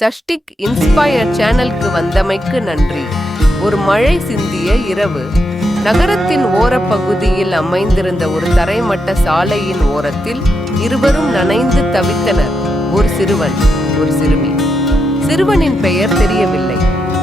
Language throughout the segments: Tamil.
சஷ்டிக் இன்ஸ்பயர் சேனலுக்கு வந்தமைக்கு நன்றி. ஒரு மழை சிந்திய இரவு. நகரத்தின் ஓரப்பகுதியில் அமைந்திருந்த ஒரு தரைமட்ட சாலையின் ஓரத்தில் இருவரும் நனைந்து தவித்தனர். ஒரு சிறுவன் ஒரு சிறுமி. சிறுவனின் பெயர் தெரியவில்லை.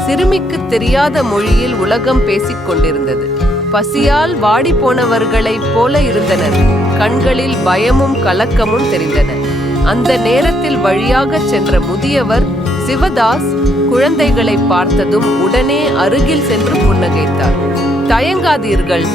சிறுமிக்கு தெரியாத மொழியில் உலகம் பேசிக் கொண்டிருந்தது. பசியால் வாடி போனவர்களைப் போல இருந்தனர். கண்களில் பயமும் கலக்கமும் தெரிந்தன. அந்த நேரத்தில் வழியாக சென்ற முதியவர் சிவதாஸ் குழந்தைகளை பார்த்ததும் உடனே அருகில் சென்று புன்னகைத்தார். தயங்காதீர்கள்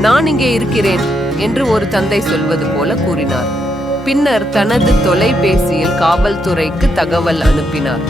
நான் இங்கே இருக்கிறேன் என்று ஒரு தந்தை சொல்வது போல கூறினார். பின்னர் தனது தொலைபேசியில் காவல்துறைக்கு தகவல் அனுப்பினார்.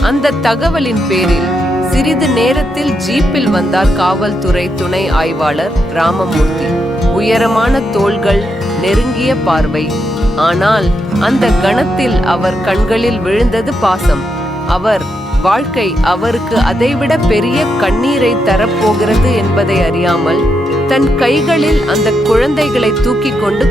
அந்த தகவலின் பேரில் சிறிது நேரத்தில் ஜீப்பில் வந்தார் காவல்துறை துணை ஆய்வாளர் ராமமூர்த்தி. உயரமான தோள்கள் நெருங்கிய பார்வை. ஆனால் அந்த கணத்தில் அவர் கண்களில் விழுந்தது பாசம். அவர் வாழ்க்கை அவருக்கு அதைவிட பெரிய கண்ணீரை தரப்போகிறது என்பதை அறியாமல் தன் கைகளில் அந்த குழந்தைகளை தூக்கி கொண்டு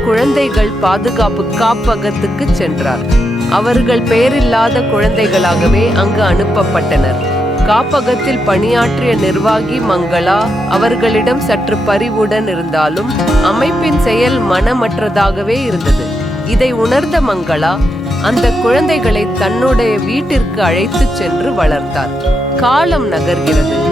குழந்தைகள் பாதுகாப்பு காப்பகத்துக்கு சென்றார். அவர்கள் பெயரில்லாத குழந்தைகளாகவே அங்கு அனுப்பப்பட்டனர். காப்பகத்தில் பணியாற்றிய நிர்வாகி மங்களா அவர்களிடம் சற்று பரிவுடன் இருந்தாலும் அமைப்பின் செயல் மனமற்றதாகவே இருந்தது. இதை உணர்ந்த மங்களா அந்த குழந்தைகளை தன்னுடைய வீட்டிற்கு அழைத்துச் சென்று வளர்த்தார். காலம் நகர்கிறது.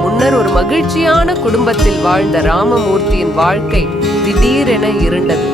முன்னர் ஒரு மகிழ்ச்சியான குடும்பத்தில் வாழ்ந்த ராமமூர்த்தியின் வாழ்க்கை திடீரென இருண்டது.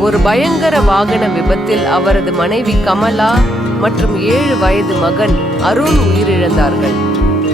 ஒரு பயங்கர வாகன விபத்தில் அவரது மனைவி கமலா மற்றும் ஏழு வயது மகன் அருண் உயிரிழந்தார்கள்.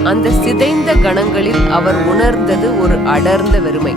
அந்த சிதைந்த கணங்களில் அவர் உணர்ந்தது ஒரு அடர்ந்த வெறுமை.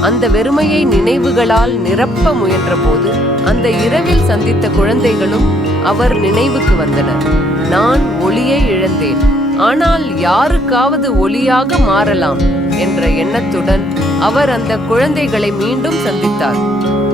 அந்த வெறுமையை நினைவுகளால் நிரப்ப முயன்றபோது அந்த இரவில் சந்தித்த குழந்தைகளும் அவர் நினைவுக்கு வந்தனர். நான் ஒளியை இழந்தேன். ஆனால் யாருக்காவது ஒளியாக மாறலாம் என்ற எண்ணத்துடன் அவர் அந்த குழந்தைகளை மீண்டும் சந்தித்தார்.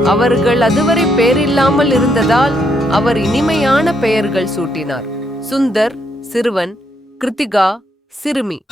அவர்கள் அதுவரை பெயரில்லாமல் இருந்ததால் அவர் இனிமையான பெயர்கள் சூட்டினார். சுந்தர் சிறுவன் கிருத்திகா சிறுமி.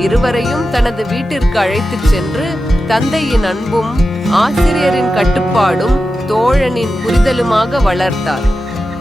இருவரையும் தனது வீட்டிற்கு அழைத்துச் சென்று தந்தையின் அன்பும் ஆசிரியரின் கட்டுப்பாடும் தோழனின் புரிதலுமாக வளர்த்தார்.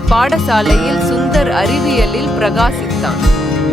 பாடசாலையில் சுந்தர் அறிவியலில் பிரகாசித்தான்.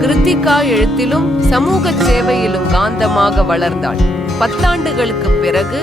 கிருத்திகா எழுத்திலும் சமூக சேவையிலும் காந்தமாக வளர்ந்தாள் பத்தாண்டுகளுக்கு பிறகு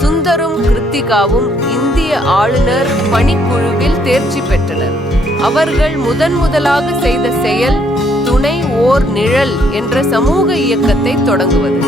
சுந்தரும் கிருத்திகாவும் இந்திய ஆளுநர் பணிக்குழுவில் தேர்ச்சி பெற்றனர். அவர்கள் முதன் முதலாக செய்த செயல் துணை ஓர் நிழல் என்ற சமூக இயக்கத்தை தொடங்குவது.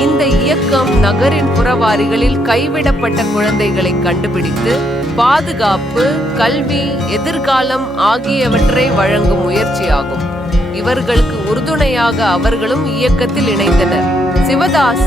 இந்த இயக்கம் நகரின் புறவாரிகளில் கைவிடப்பட்ட குழந்தைகளை கண்டுபிடித்து பாதுகாப்பு கல்வி எதிர்காலம் ஆகியவற்றை வழங்கும் முயற்சியாகும். இவர்களுக்கு உறுதுணையாக அவர்களும் இயக்கத்தில் இணைந்தனர். சிவதாஸ்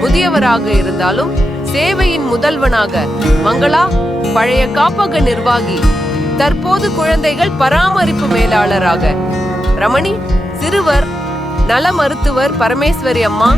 முதியவராக இருந்தாலும் சேவையின் முதல்வனாக மங்களா பழைய காப்பக நிர்வாகி தற்போது குழந்தைகள் பராமரிப்பு மேலாளராக ரமணி சிறுவர் நல மருத்துவர் பரமேஸ்வரி அம்மா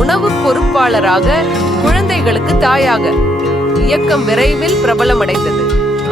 உணவு பொறுப்பாளராக குழந்தைகளுக்கு தாயாக. இயக்கம் விரைவில் பிரபலமடைந்தது.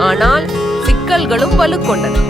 ஆனால் சிக்கல்களும் வலுக்கொண்டன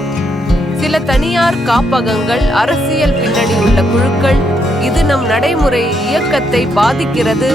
சில தனியார் காப்பகங்கள் அரசியல் பின்னணி உள்ள குழுக்கள் இது நம் நடைமுறை இயக்கத்தை பாதிக்கிறது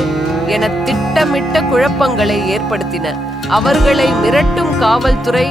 என திட்டமிட்ட குழப்பங்களை ஏற்படுத்தின. அவர்களை மிரட்டும் காவல்துறை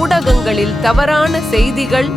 ஊடகங்களில் தவறான செய்திகள்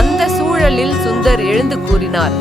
அந்த குரலில் சுந்தர் எழுந்து கூறினார்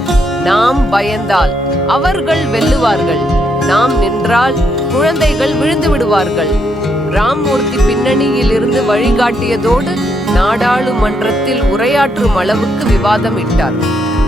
நாம் பயந்தால் அவர்கள் வெல்லுவார்கள். நாம் நின்றால் குழந்தைகள் விழுந்து விடுவார்கள். ராம்மூர்த்தி பின்னணியில் இருந்து வழிகாட்டியதோடு நாடாளுமன்றத்தில் உரையாற்றும் அளவுக்கு விவாதமிட்டார்.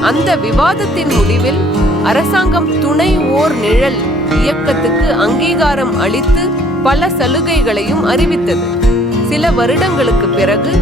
அந்த விவாதத்தின் முடிவில் அரசாங்கம் துணை ஓர் நிழல் இயக்கத்துக்கு அங்கீகாரம் அளித்து பல சலுகைகளையும் அறிவித்தது. சில வருடங்களுக்கு பிறகு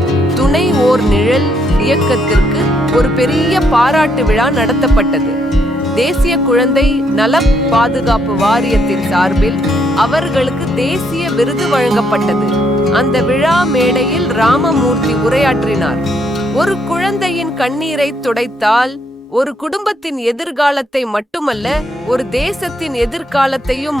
துணை ஓர் நிழல் இயக்கத்திற்கு ஒரு பெரிய பாராட்டு விழா நடத்தப்பட்டது. தேசிய குழந்தை நல பாதுகாப்பு வாரியத்தின் சார்பில் அவர்களுக்கு தேசிய விருது வழங்கப்பட்டது. அந்த விழா மேடையில் ராமமூர்த்தி உரையாற்றினார். ஒரு குழந்தையின் கண்ணீரை துடைத்தால் ஒரு குடும்பத்தின் எதிர்காலத்தை மட்டுமல்ல ஒரு தேசத்தின் எதிர்காலத்தையும்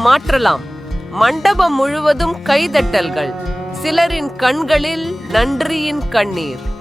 மாற்றலாம். மண்டபம் முழுவதும் கைதட்டல்கள். சிலரின் கண்களில் நன்றியின் கண்ணீர்.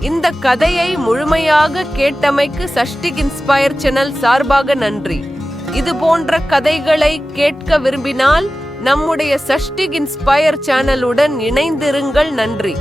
இந்த கதையை முழுமையாக கேட்டமைக்கு சஷ்டிக் இன்ஸ்பயர் சேனல் சார்பாக நன்றி. இது போன்ற கதைகளை கேட்க விரும்பினால் நம்முடைய சஷ்டிக் இன்ஸ்பயர் சேனலுடன் இணைந்திருங்கள் நன்றி.